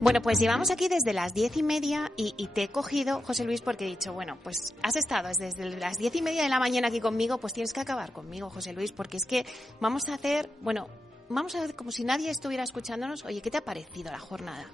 Bueno, pues llevamos aquí desde las diez y media y, te he cogido, José Luis, porque he dicho, bueno, pues has estado desde las diez y media de la mañana aquí conmigo, pues tienes que acabar conmigo, José Luis, porque es que vamos a hacer, bueno, vamos a ver como si nadie estuviera escuchándonos. Oye, ¿qué te ha parecido la jornada?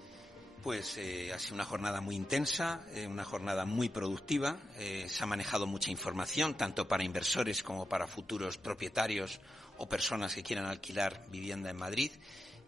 Pues eh, ha sido una jornada muy intensa, eh, una jornada muy productiva. Eh, se ha manejado mucha información, tanto para inversores como para futuros propietarios o personas que quieran alquilar vivienda en Madrid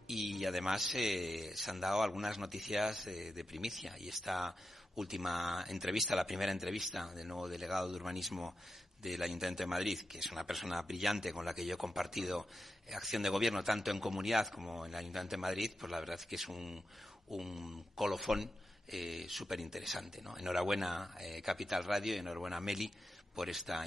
y además eh, se han dado algunas noticias eh, de primicia y esta última entrevista, la primera entrevista del nuevo delegado de urbanismo del Ayuntamiento de Madrid, que es una persona brillante con la que yo he compartido eh, acción de gobierno tanto en comunidad como en el Ayuntamiento de Madrid, pues la verdad es que es un, un colofón eh, súper interesante. Enhorabuena eh, Capital Radio y enhorabuena Meli por esta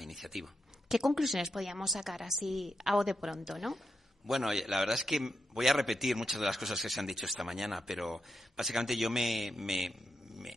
iniciativa. ¿Qué conclusiones podíamos sacar así a de pronto, no? Bueno, la verdad es que voy a repetir muchas de las cosas que se han dicho esta mañana, pero básicamente yo me, me,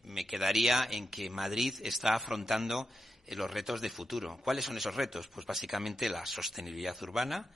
me quedaría en que Madrid está afrontando eh, los retos de futuro. ¿Cuáles son esos retos? Pues básicamente la sostenibilidad urbana,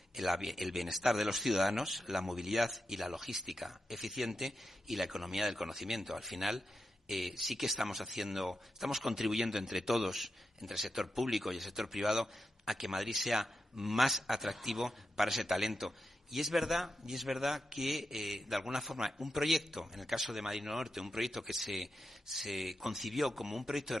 el, bienestar de los ciudadanos, la movilidad y la logística eficiente y la economía del conocimiento. Al final, eh, sí que estamos haciendo, estamos contribuyendo entre todos, entre el sector público y el sector privado, a que Madrid sea más atractivo para ese talento. Y es verdad, y es verdad que, eh, de alguna forma, un proyecto, en el caso de Madrid Norte, un proyecto que se, se concibió como un proyecto de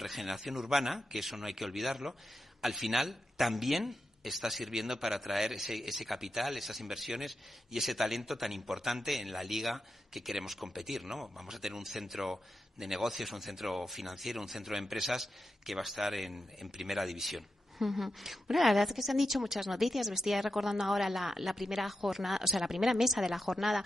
regeneración urbana, que eso no hay que olvidarlo, al final también está sirviendo para atraer ese, ese, capital, esas inversiones y ese talento tan importante en la liga que queremos competir, ¿no? Vamos a tener un centro de negocios, un centro financiero, un centro de empresas que va a estar en, en primera división. Bueno, la verdad es que se han dicho muchas noticias. Me estoy recordando ahora la, primera jornada, o sea, la primera mesa de la jornada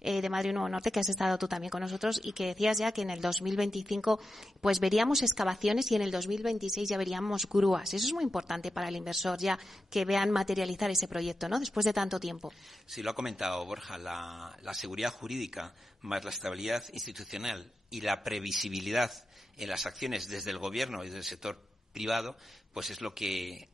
eh, de Madrid Nuevo Norte que has estado tú también con nosotros y que decías ya que en el 2025 pues veríamos excavaciones y en el 2026 ya veríamos grúas. Eso es muy importante para el inversor ya que vean materializar ese proyecto, ¿no? Después de tanto tiempo. Sí, lo ha comentado Borja. La, la seguridad jurídica más la estabilidad institucional y la previsibilidad en las acciones desde el gobierno y desde el sector privado, pues es lo que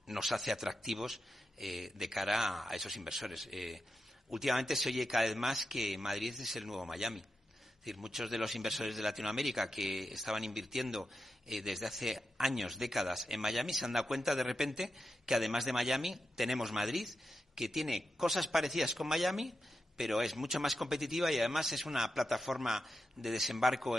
nos hace atractivos eh, de cara a, esos inversores. Eh, últimamente se oye cada vez más que Madrid es el nuevo Miami. Es decir, muchos de los inversores de Latinoamérica que estaban invirtiendo eh, desde hace años, décadas en Miami, se han dado cuenta de repente que además de Miami tenemos Madrid, que tiene cosas parecidas con Miami, pero es mucho más competitiva y además es una plataforma de desembarco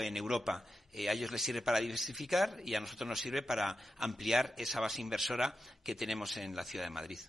en Europa. Eh, a ellos les sirve para diversificar y a nosotros nos sirve para ampliar esa base inversora que tenemos en la ciudad de Madrid.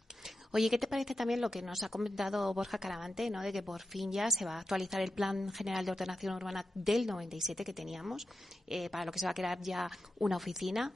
Oye, ¿qué te parece también lo que nos ha comentado Borja Caravante, ¿no? de que por fin ya se va a actualizar el Plan General de Ordenación Urbana del 97 que teníamos, eh, para lo que se va a crear ya una oficina?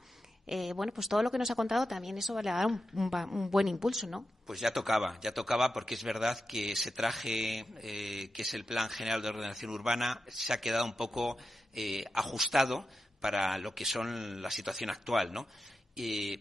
Eh, bueno, pues todo lo que nos ha contado también eso le va a dar un, buen impulso, ¿no? Pues ya tocaba, ya tocaba porque es verdad que ese traje eh, que es el Plan General de Ordenación Urbana se ha quedado un poco eh, ajustado para lo que son la situación actual, ¿no?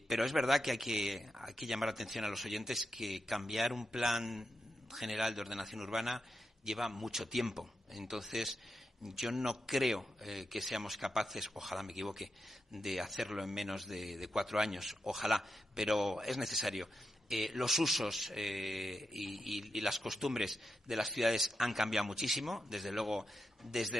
Pero es verdad que hay, que hay que llamar la atención a los oyentes que cambiar un plan general de ordenación urbana lleva mucho tiempo. Entonces, yo no creo eh, que seamos capaces, ojalá me equivoque, de hacerlo en menos de, cuatro años, ojalá, pero es necesario. Eh, los usos eh, y, las costumbres de las ciudades han cambiado muchísimo, desde luego desde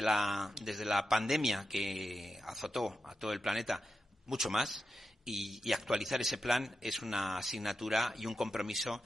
la, desde la pandemia que azotó a todo el planeta, mucho más, y actualizar ese plan es una asignatura y un compromiso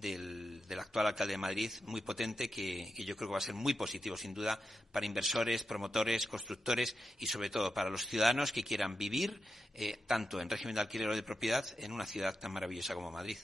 del, actual alcalde de Madrid muy potente que, que, yo creo que va a ser muy positivo, sin duda, para inversores, promotores, constructores y, sobre todo, para los ciudadanos que quieran vivir eh, tanto en régimen de alquiler o de propiedad en una ciudad tan maravillosa como Madrid.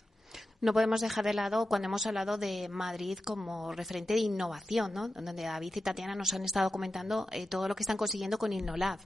No podemos dejar de lado cuando hemos hablado de Madrid como referente de innovación, ¿no? donde David y Tatiana nos han estado comentando eh, todo lo que están consiguiendo con InnoLab.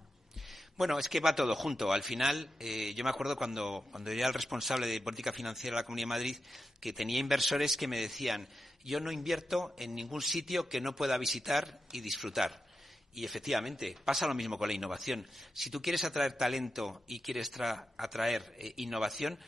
Bueno, es que va todo junto. Al final, eh, yo me acuerdo cuando, cuando era el responsable de política financiera de la Comunidad de Madrid, que tenía inversores que me decían, yo no invierto en ningún sitio que no pueda visitar y disfrutar. Y efectivamente, pasa lo mismo con la innovación. Si tú quieres atraer talento y quieres atraer eh, innovación,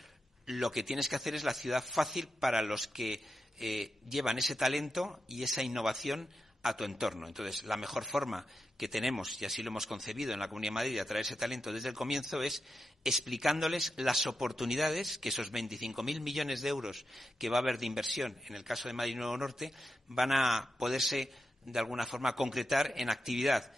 lo que tienes que hacer es la ciudad fácil para los que eh, llevan ese talento y esa innovación a tu entorno. Entonces, la mejor forma que tenemos, y así lo hemos concebido en la Comunidad de Madrid, de atraer ese talento desde el comienzo, es explicándoles las oportunidades que esos 25.000 millones de euros que va a haber de inversión en el caso de Madrid Nuevo Norte van a poderse, de alguna forma, concretar en actividad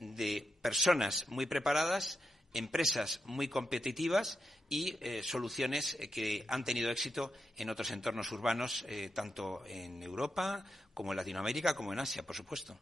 de personas muy preparadas, empresas muy competitivas y eh, soluciones eh, que han tenido éxito en otros entornos urbanos, eh, tanto en Europa como en Latinoamérica, como en Asia, por supuesto.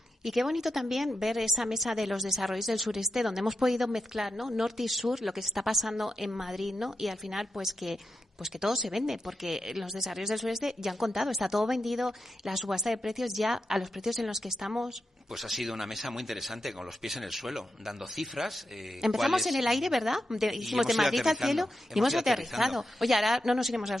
Y qué bonito también ver esa mesa de los desarrollos del sureste, donde hemos podido mezclar, ¿no? Norte y sur, lo que está pasando en Madrid, ¿no? Y al final, pues que pues que todo se vende, porque los desarrollos del sureste ya han contado, está todo vendido, la subasta de precios ya a los precios en los que estamos. Pues ha sido una mesa muy interesante, con los pies en el suelo, dando cifras. Eh, Empezamos en el aire, ¿verdad? hicimos de Madrid al cielo y hemos aterrizado. Oye, ahora no nos iremos al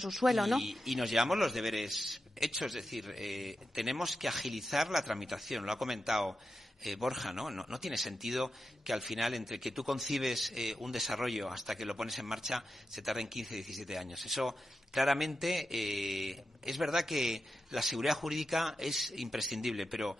subsuelo, ¿no? Y nos llevamos los deberes hechos, es decir, eh, tenemos que agilizar la tramitación, lo ha comentado eh, Borja, ¿no? ¿no? tiene sentido que al final, entre que tú concibes eh, un desarrollo hasta que lo pones en marcha, se tarden 15, 17 años. Eso, claramente, eh, es verdad que la seguridad jurídica es imprescindible, pero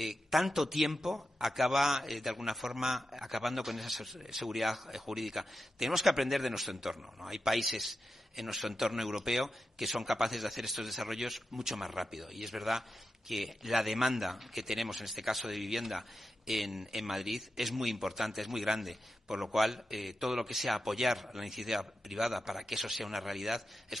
tanto tiempo acaba, de alguna forma, acabando con esa seguridad jurídica. Tenemos que aprender de nuestro entorno. ¿no? Hay países en nuestro entorno europeo que son capaces de hacer estos desarrollos mucho más rápido. Y es verdad que la demanda que tenemos en este caso de vivienda en, Madrid es muy importante, es muy grande, por lo cual eh, todo lo que sea apoyar la iniciativa privada para que eso sea una realidad es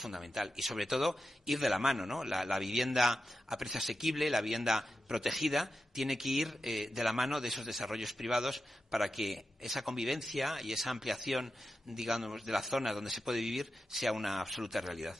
fundamental. Y sobre todo ir de la mano, ¿no? La, vivienda a precio asequible, la vivienda protegida, tiene que ir eh, de la mano de esos desarrollos privados para que esa convivencia y esa ampliación, digamos, de la zona donde se puede vivir sea una absoluta realidad.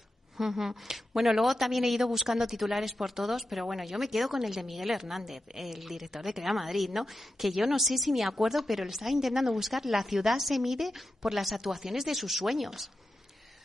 Bueno, luego también he ido buscando titulares por todos, pero bueno, yo me quedo con el de Miguel Hernández, el director de Crea Madrid, ¿no? Que yo no sé si me acuerdo, pero le estaba intentando buscar. La ciudad se mide por las actuaciones de sus sueños.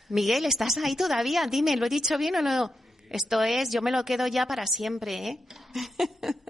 Miguel, ¿estás ahí todavía? Dime, ¿lo he dicho bien o no? Esto es, yo me lo quedo ya para siempre, ¿eh?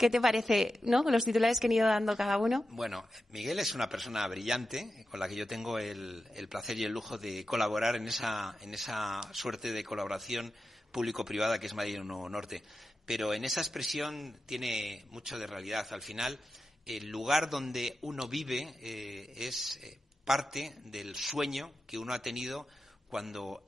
¿Qué te parece, no? Los titulares que han ido dando cada uno. Bueno, Miguel es una persona brillante con la que yo tengo el, placer y el lujo de colaborar en esa, en esa suerte de colaboración público-privada que es Madrid Nuevo Norte. Pero en esa expresión tiene mucho de realidad. Al final, el lugar donde uno vive eh, es eh, parte del sueño que uno ha tenido cuando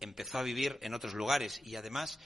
empezó a vivir en otros lugares. Y además,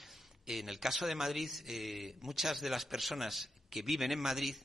en el caso de Madrid, eh, muchas de las personas que viven en Madrid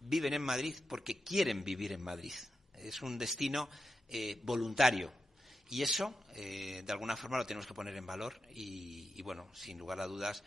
viven en Madrid porque quieren vivir en Madrid. Es un destino eh, voluntario. Y eso, eh, de alguna forma, lo tenemos que poner en valor. Y, bueno, sin lugar a dudas,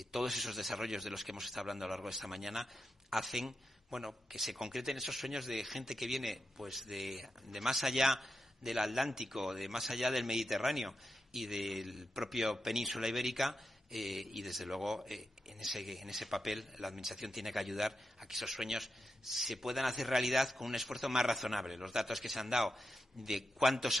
todos esos desarrollos de los que hemos estado hablando a lo largo de esta mañana hacen bueno, que se concreten esos sueños de gente que viene pues de más allá del Atlántico, de más allá del Mediterráneo y del propio península ibérica eh, y desde luego eh, en, ese, en ese papel la Administración tiene que ayudar a que esos sueños se puedan hacer realidad con un esfuerzo más razonable. Los datos que se han dado de cuántos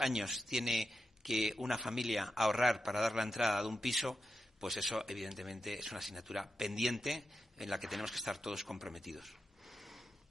años tiene que una familia ahorrar para dar la entrada de un piso, pues eso evidentemente es una asignatura pendiente en la que tenemos que estar todos comprometidos.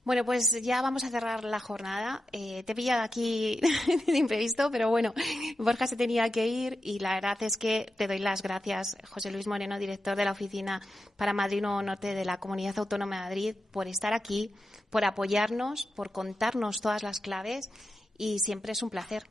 Bueno, pues ya vamos a cerrar la jornada. Eh, te he pillado aquí de imprevisto, pero bueno, Borja se tenía que ir y la verdad es que te doy las gracias, José Luis Moreno, director de la Oficina para Madrid Nuevo Norte de la Comunidad Autónoma de Madrid, por estar aquí, por apoyarnos, por contarnos todas las claves y siempre es un placer.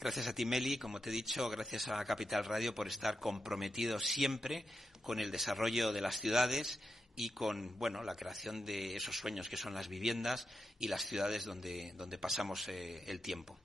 Gracias a ti, Meli. Como te he dicho, gracias a Capital Radio por estar comprometido siempre con el desarrollo de las ciudades y con bueno la creación de esos sueños que son las viviendas y las ciudades donde, donde pasamos eh, el tiempo.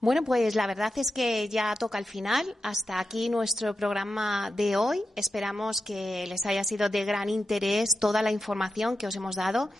Bueno, pues la verdad es que ya toca el final. Hasta aquí nuestro programa de hoy. Esperamos que les haya sido de gran interés toda la información que os hemos dado.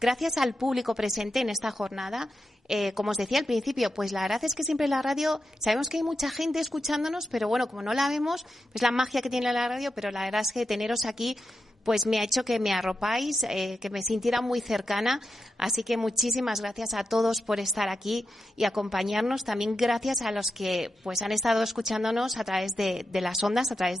Gracias al público presente en esta jornada. Eh, como os decía al principio, pues la verdad es que siempre la radio, sabemos que hay mucha gente escuchándonos, pero bueno, como no la vemos, es la magia que tiene la radio, pero la verdad es que teneros aquí pues me ha hecho que me arropáis, eh, que me sintiera muy cercana. Así que muchísimas gracias a todos por estar aquí y acompañarnos. También gracias a los que pues han estado escuchándonos a través de, las ondas, a través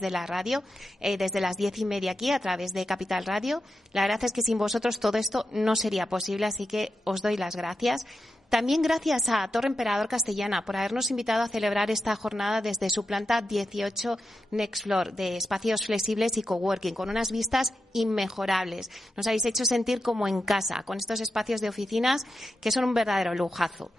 de la radio, eh, desde las diez y media aquí, a través de Capital Radio. La verdad es que sin vosotros todo esto no sería posible, así que os doy las gracias. También gracias a Torre Emperador Castellana por habernos invitado a celebrar esta jornada desde su planta 18 Next Floor de espacios flexibles y coworking con unas vistas inmejorables. Nos habéis hecho sentir como en casa con estos espacios de oficinas que son un verdadero lujazo.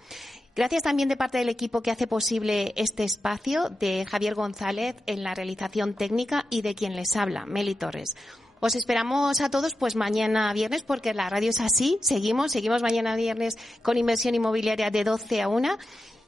Gracias también de parte del equipo que hace posible este espacio, de Javier González en la realización técnica y de quien les habla, Meli Torres. Os esperamos a todos pues mañana viernes porque la radio es así. Seguimos, seguimos mañana viernes con inversión inmobiliaria de 12 a 1.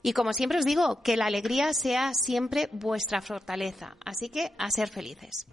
Y como siempre os digo, que la alegría sea siempre vuestra fortaleza. Así que a ser felices.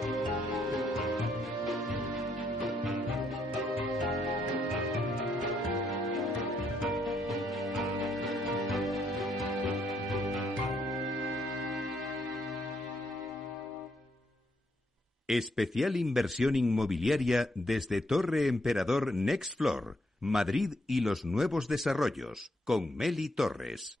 Especial inversión inmobiliaria desde Torre Emperador Next Floor, Madrid y los nuevos desarrollos, con Meli Torres.